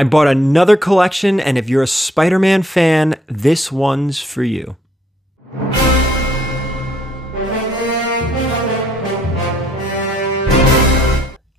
I bought another collection, and if you're a Spider Man fan, this one's for you.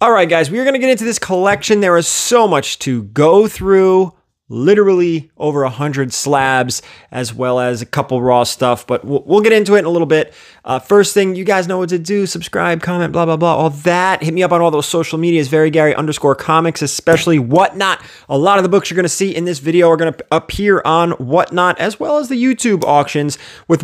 All right, guys, we are going to get into this collection. There is so much to go through. Literally over a hundred slabs, as well as a couple raw stuff, but we'll, we'll get into it in a little bit. Uh, first thing, you guys know what to do: subscribe, comment, blah blah blah, all that. Hit me up on all those social medias, very Gary underscore comics, especially whatnot. A lot of the books you're going to see in this video are going to appear on whatnot, as well as the YouTube auctions. With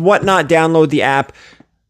whatnot, download the app.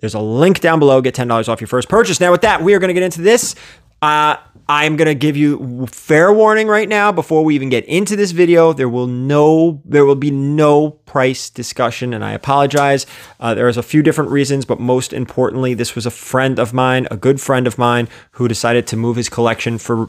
There's a link down below. Get $10 off your first purchase. Now, with that, we are going to get into this. Uh, I'm going to give you fair warning right now before we even get into this video. There will no there will be no price discussion and I apologize. Uh, there's a few different reasons, but most importantly, this was a friend of mine, a good friend of mine who decided to move his collection for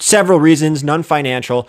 several reasons, none financial.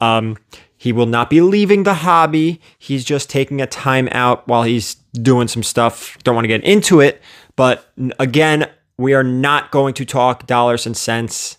Um, he will not be leaving the hobby. He's just taking a time out while he's doing some stuff. Don't want to get into it, but again, we are not going to talk dollars and cents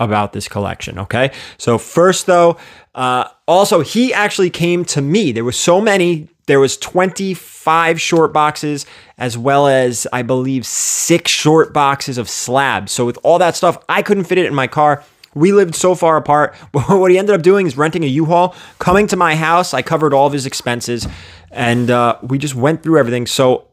about this collection. Okay. So first though, uh, also he actually came to me. There was so many. There was 25 short boxes as well as I believe six short boxes of slabs. So with all that stuff, I couldn't fit it in my car. We lived so far apart. what he ended up doing is renting a U-Haul, coming to my house. I covered all of his expenses, and uh, we just went through everything. So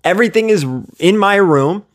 everything is in my room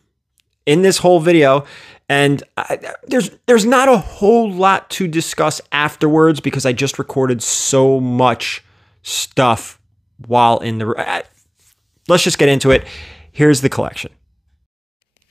in this whole video. And I, there's there's not a whole lot to discuss afterwards because I just recorded so much stuff while in the. Let's just get into it. Here's the collection.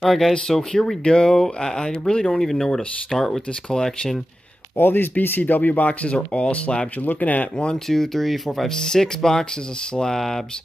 All right, guys. So here we go. I, I really don't even know where to start with this collection. All these BCW boxes are all slabs. You're looking at one, two, three, four, five, six boxes of slabs.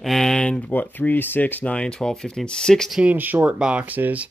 And what, 3, 6, 9, 12, 15, 16 short boxes.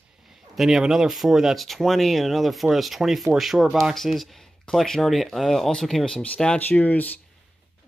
Then you have another four that's 20 and another four that's 24 short boxes. Collection already uh, also came with some statues,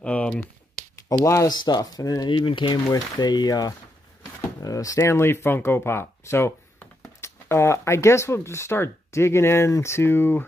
um, a lot of stuff, and then it even came with a uh, uh, Stan Lee Funko Pop. So uh, I guess we'll just start digging into.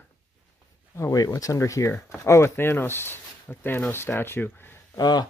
Oh wait, what's under here? Oh, a Thanos, a Thanos statue. Uh,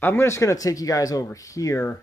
I'm just gonna take you guys over here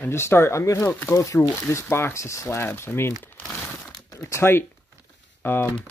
and just start. I'm to go through this box of slabs. I mean, they're tight. Um,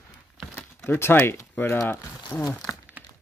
they're tight, but uh, oh,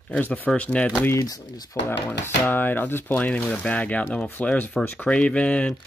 there's the first Ned Leeds. Let me just pull that one aside. I'll just pull anything with a bag out. Then we'll flare. There's the first Kraven.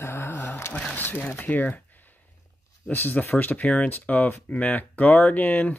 Uh, what else we have here? This is the first appearance of Mac Gargan.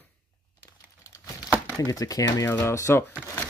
I think it's a cameo though. So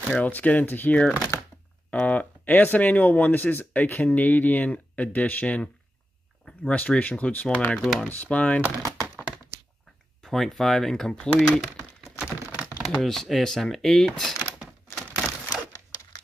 here, let's get into here. Uh, ASM Annual 1, this is a Canadian edition. Restoration includes small amount of glue on spine. 0.5 incomplete. There's ASM 8.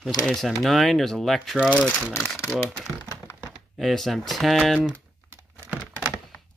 There's ASM 9. There's Electro. That's a nice book. ASM 10.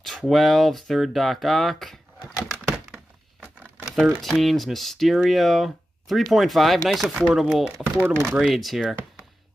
12, Third Doc Ock. 13's Mysterio. 3.5, nice affordable affordable grades here.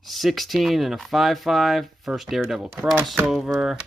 16 and a 5-5. First Daredevil crossover.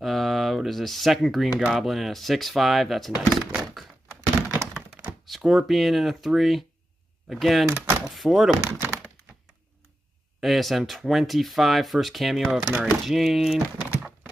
Uh, what is this? Second Green Goblin and a 6-5. That's a nice book. Scorpion and a 3. Again, affordable. ASM 25. First cameo of Mary Jane.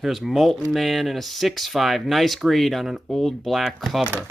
Here's Molten Man and a 6-5. Nice grade on an old black cover.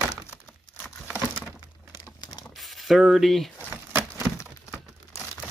30.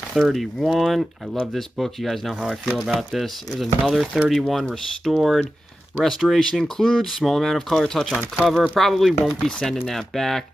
31. I love this book. You guys know how I feel about this. Here's another 31 restored. Restoration includes small amount of color touch on cover. Probably won't be sending that back.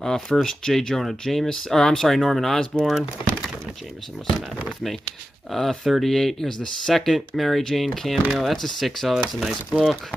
Uh, first, J. Jonah Jameson. Or I'm sorry, Norman Osborn. Jonah Jameson. What's the matter with me? Uh, 38. Here's the second Mary Jane cameo. That's a 6 -0. That's a nice book.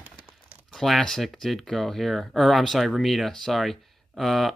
Classic Ditko here. Or I'm sorry, Romita. Sorry. Uh,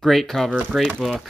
great cover. Great book.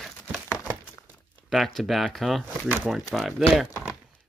Back to back, huh? 3.5 there.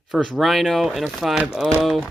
First Rhino and a 5.0.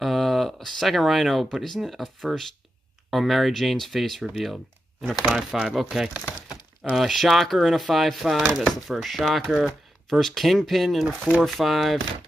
Uh, second Rhino, but isn't it a first? Oh, Mary Jane's face revealed in a 5.5. Okay. Uh, Shocker in a 5.5. That's the first Shocker. First Kingpin in a 4.5.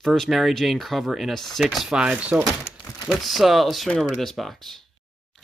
First Mary Jane cover in a 6.5. So let's uh, let's swing over to this box.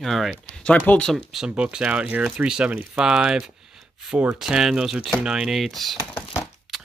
All right. So I pulled some some books out here. 375, 410. Those are two nine eights.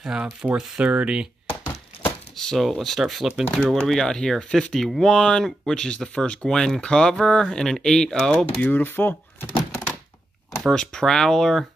Uh, 430. So let's start flipping through. What do we got here? 51, which is the first Gwen cover, and an 8-0. Beautiful. First Prowler,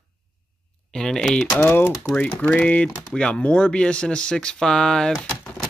and an 8-0. Great grade. We got Morbius in a 6-5.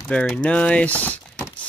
Very nice.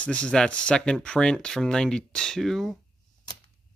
This is that second print from 92.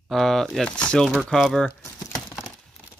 Uh, that silver cover.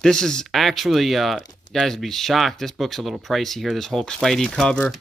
This is actually, uh, guys would be shocked. This book's a little pricey here. This Hulk Spidey cover.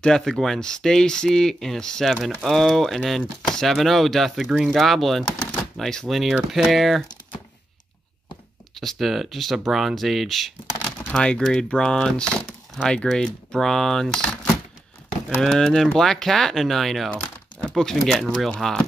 Death of Gwen Stacy in a 7-0. And then 7-0, Death of the Green Goblin. Nice linear pair. Just a just a Bronze Age, high grade bronze, high grade bronze. And then Black Cat in a 9-0. That book's been getting real hot.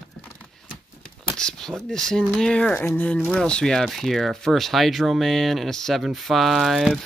Plug this in there. And then what else we have here? First Hydro Man in a 7.5.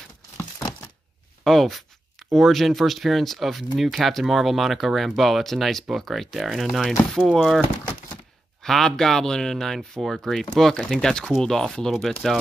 Oh, Origin, first appearance of new Captain Marvel, Monica Rambeau. That's a nice book right there. And a 9.4. Hobgoblin and a 9.4. Great book. I think that's cooled off a little bit though.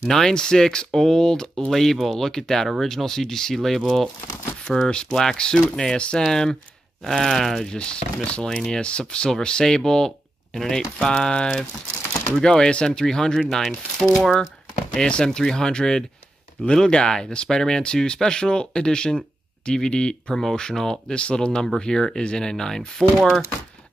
9.6 old label. Look at that. Original CGC label. First black suit and ASM. Ah, just miscellaneous. Silver Sable in an 8.5. Here we go. ASM 300, 9.4. ASM 300, Little Guy, the Spider Man 2 Special Edition DVD promotional. This little number here is in a 9.4.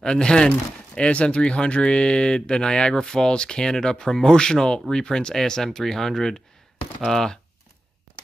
And then ASM 300, the Niagara Falls, Canada promotional reprints ASM 300. Uh,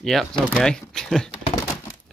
yep, okay.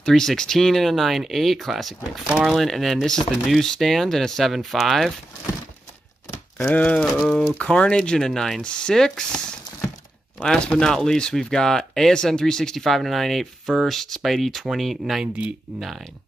316 and a 9.8, classic McFarlane. And then this is the newsstand in a 7.5. Oh, Carnage and a 9.6. Last but not least, we've got ASM 365 and a 9.8 first Spidey 2099.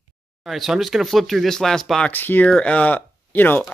All right, so I'm just going to flip through this last box here. Uh, you know,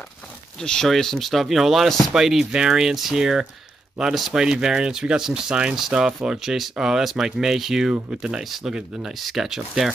just show you some stuff. You know, a lot of Spidey variants here. A lot of Spidey variants. We got some signed stuff. Oh, Jace, oh, that's Mike Mayhew with the nice, look at the nice sketch up there.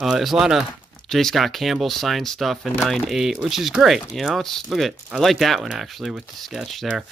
Uh, there's a lot of J. Scott Campbell signed stuff in 9.8, which is great. You know, it's look at I like that one actually with the sketch there.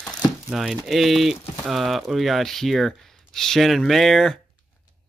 9.8. Uh, what do we got here? Shannon Maer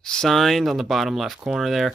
signed on the bottom left corner there.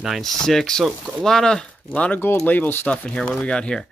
9.6. So a lot of a lot of gold label stuff in here. What do we got here?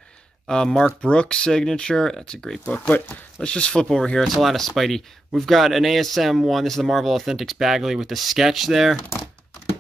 Uh, Mark Brooks signature. That's a great book. But let's just flip over here. It's a lot of Spidey. We've got an ASM one. This is the Marvel Authentics Bagley with the sketch there.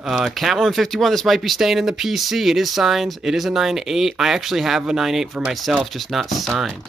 Uh, Catwoman 51, this might be staying in the PC. It is signed. It is a 9.8. I actually have a 9.8 for myself, just not signed.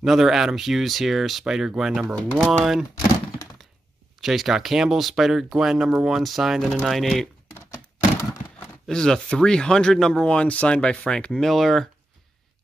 Another Adam Hughes here, Spider-Gwen number 1. J. Scott Campbell, Spider-Gwen number 1, signed in a 9.8. This is a 300 number 1, signed by Frank Miller.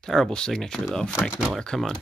Terrible signature, though, Frank Miller. Come on.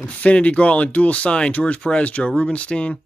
Infinity Gauntlet, dual sign, George Perez, Joe Rubinstein.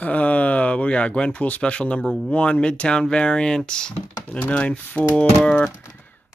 Uh, what we got? Gwenpool Special number one, Midtown variant in a 9.4.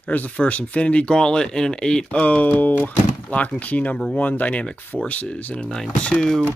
There's the first Infinity Gauntlet in an 8.0. Lock and Key number one, Dynamic Forces in a 9.2.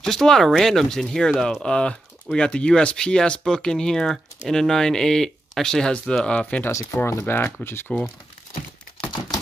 Just a lot of randoms in here, though. Uh, we got the USPS book in here in a 9.8. Actually has the uh, Fantastic Four on the back, which is cool.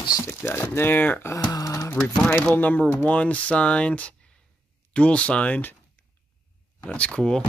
Stick that in there. Uh, Revival number one signed. Dual signed that's cool.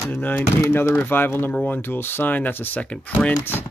And a 9 8, another Revival number one dual sign. That's a second print.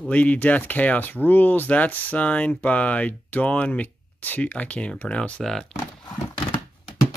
Lady Death Chaos Rules. That's signed by Dawn McT. I can't even pronounce that.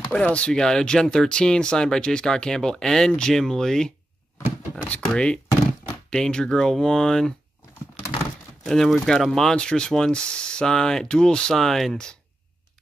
What else we got? A Gen 13 signed by J. Scott Campbell and Jim Lee. That's great. Danger Girl 1. And then we've got a monstrous one signed, dual signed.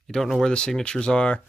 I don't know where the signatures are,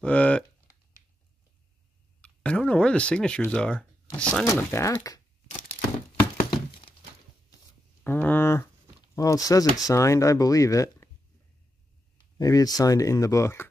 but I don't know where the signatures are. Sign on the back? Uh, well, it says it's signed. I believe it. Maybe it's signed in the book.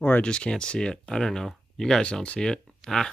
Or I just can't see it. I don't know. You guys don't see it. Ah.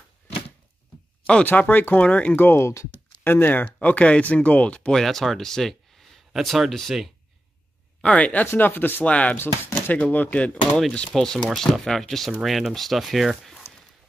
Oh, top right corner in gold. And there. Okay, it's in gold. Boy, that's hard to see. That's hard to see. All right, that's enough of the slabs. Let's take a look at... Well, let me just pull some more stuff out. Just some random stuff here.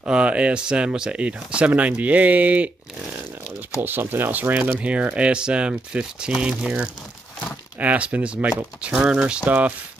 Uh, ASM, what's that? 8, 798. And we'll just pull something else random here. ASM 15 here. Aspen. This is Michael Turner stuff.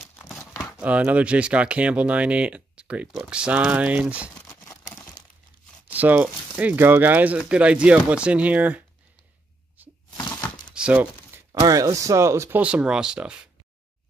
Uh, another J. Scott Campbell 9.8. Great book signed. So there you go, guys. A good idea of what's in here. So, all right, let's uh, let's pull some raw stuff.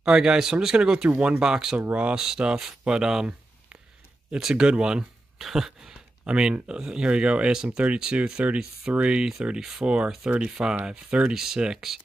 All right, guys. So I'm just gonna go through one box of raw stuff, but um, it's a good one. I mean, here you go. ASM 32, 33, 34, 35, 36,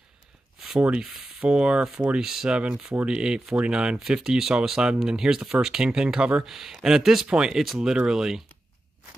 44, 47, 48, 49, 50 you saw with slab. And then here's the first Kingpin cover. And at this point, it's literally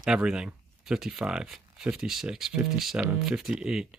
everything 55, 56, 57, 58,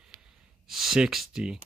60,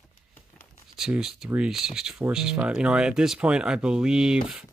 2, 3, 64, 65. You know, at this point, I believe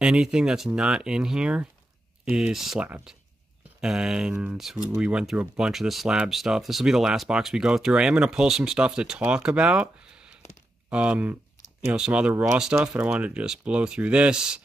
anything that's not in here is slabbed and we went through a bunch of the slab stuff. This will be the last box we go through. I am going to pull some stuff to talk about, um, you know, some other raw stuff, but I wanted to just blow through this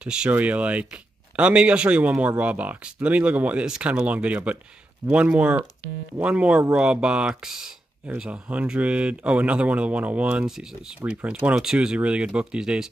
to show you, like, uh, maybe I'll show you one more raw box. Let me look at one. It's kind of a long video, but one more, one more raw box. There's a hundred. Oh, another one of the 101s. These are reprints. 102 is a really good book these days.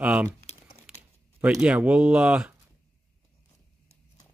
Um, but yeah, we'll. Uh,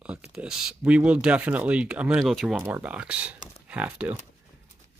look at this. We will definitely, I'm going to go through one more box. Have to.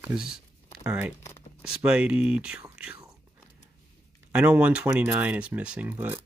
Because, all right, Spidey. I know 129 is missing, but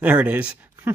there it is. all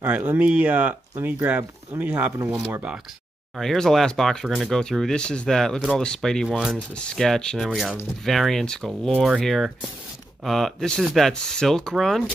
right, let me, uh, let me grab, let me hop into one more box. All right, here's the last box we're going to go through. This is that, look at all the Spidey ones, the sketch, and then we got variants galore here. Uh, this is that Silk Run.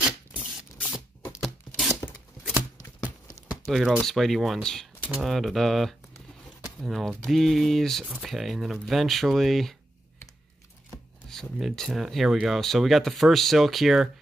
Look at all the Spidey ones. Da, da, da. And all these. Okay, and then eventually... So Midtown. Here we go. So we got the first silk here.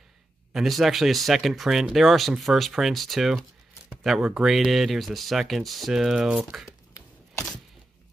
And this is actually a second print. There are some first prints too that were graded. Here's the second silk.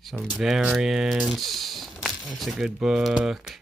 Some variants. That's a good book.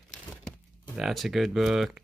That's a good book.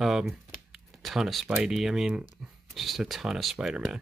Um, ton of Spidey. I mean, just a ton of Spider-Man.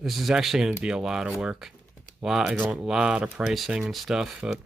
This is actually going to be a lot of work. A lot, I don't, a lot of pricing and stuff, but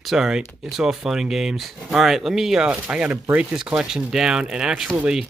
it's all right. It's all fun and games. All right, let me, uh, I got to break this collection down and actually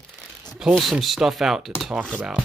pull some stuff out to talk about.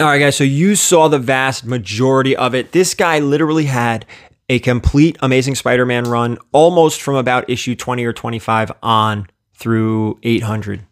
All right, guys, so you saw the vast majority of it. This guy literally had a complete Amazing Spider Man run almost from about issue 20 or 25 on through 800.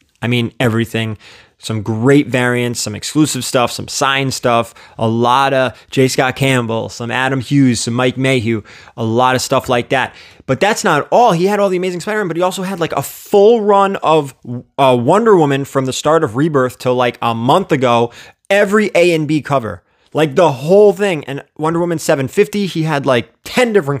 I mean, everything some great variants, some exclusive stuff, some signed stuff, a lot of J. Scott Campbell, some Adam Hughes, some Mike Mayhew, a lot of stuff like that. But that's not all. He had all the Amazing Spider-Man, but he also had like a full run of uh, Wonder Woman from the start of Rebirth till like a month ago, every A and B cover. Like the whole thing. And Wonder Woman 750, he had like 10 different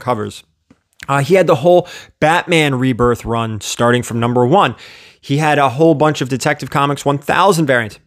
covers. Uh, he had the whole Batman Rebirth run starting from number one. He had a whole bunch of Detective Comics 1000 variants.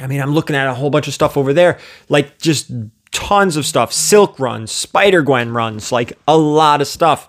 I mean, I'm looking at a whole bunch of stuff over there, like just tons of stuff. Silk runs, Spider Gwen runs, like a lot of stuff.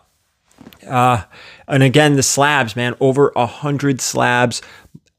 Uh, and again, the slabs, man, over a hundred slabs.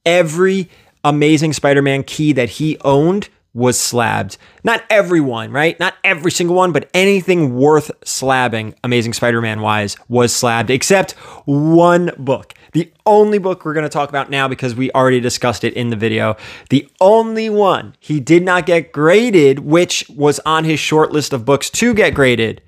Every amazing Spider-Man key that he owned was slabbed. Not everyone, right? Not every single one, but anything worth slabbing, Amazing Spider Man wise, was slabbed, except one book. The only book we're going to talk about now because we already discussed it in the video. The only one he did not get graded, which was on his short list of books to get graded,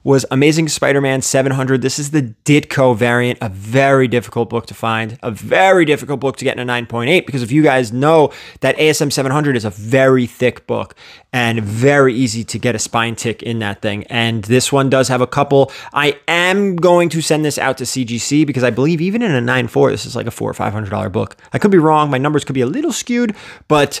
was Amazing Spider-Man 700. This is the Ditko variant, a very difficult book to find, a very difficult book to get in a 9.8 because if you guys know that ASM 700 is a very thick book and very easy to get a spine tick in that thing. And this one does have a couple. I am going to send this out to CGC because I believe even in a 9.4, this is like a four or $500 book. I could be wrong. My numbers could be a little skewed, but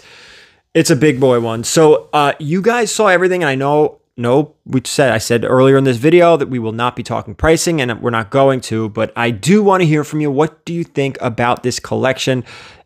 it's a big boy one. So uh, you guys saw everything. And I know no, we said I said earlier in this video that we will not be talking pricing and we're not going to, but I do want to hear from you. What do you think about this collection?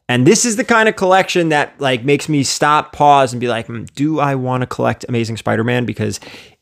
And this is the kind of collection that like makes me stop, pause, and be like, hmm, do I want to collect Amazing Spider-Man? Because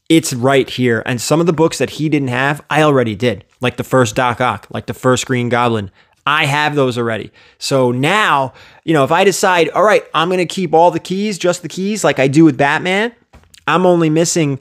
it's right here. And some of the books that he didn't have, I already did. Like the first Doc Ock, like the first Green Goblin. I have those already. So now, you know, if I decide, all right, I'm going to keep all the keys, just the keys, like I do with Batman, I'm only missing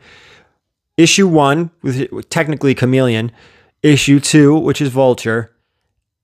issue one, with technically Chameleon, issue two, which is Vulture,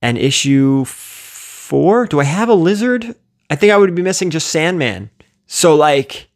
and issue four. Do I have a lizard? I think I would be missing just Sandman. So, like,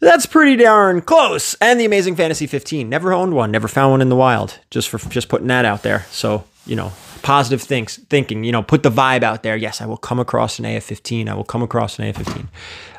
that's pretty darn close. And the Amazing Fantasy 15. Never owned one, never found one in the wild. Just for just putting that out there. So, you know, positive things, thinking, you know, put the vibe out there. Yes, I will come across an AF15. I will come across an AF15.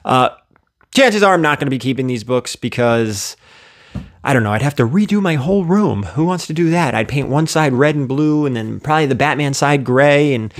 Uh, chances are I'm not going to be keeping these books because I don't know, I'd have to redo my whole room. Who wants to do that? I'd paint one side red and blue and then probably the Batman side gray and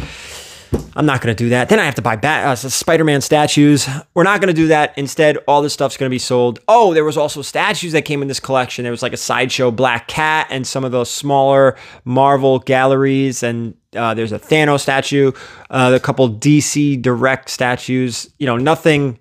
I'm not going to do that. Then I have to buy Bat- uh, Spider-Man statues. We're not going to do that. Instead, all this stuff's going to be sold. Oh, there was also statues that came in this collection. There was like a sideshow Black Cat and some of those smaller Marvel galleries, and uh, there's a Thanos statue, uh, a couple DC Direct statues. You know, nothing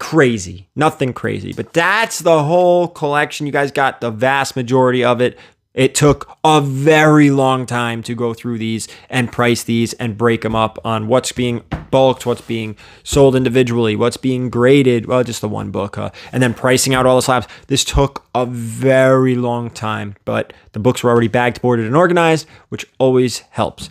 crazy, nothing crazy. But that's the whole collection. You guys got the vast majority of it. It took a very long time to go through these and price these and break them up on what's being bulked, what's being sold individually, what's being graded. Well, just the one book, and then pricing out all the slabs. This took a very long time, but the books were already bagged, boarded, and organized, which always helps.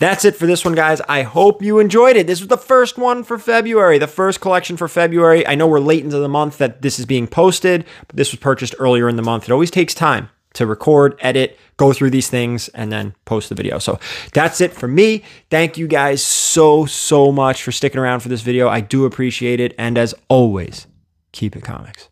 That's it for this one, guys. I hope you enjoyed it. This was the first one for February, the first collection for February. I know we're late into the month that this is being posted, but this was purchased earlier in the month. It always takes time to record, edit, go through these things, and then post the video. So that's it for me. Thank you guys so, so much for sticking around for this video. I do appreciate it. And as always, keep it comics.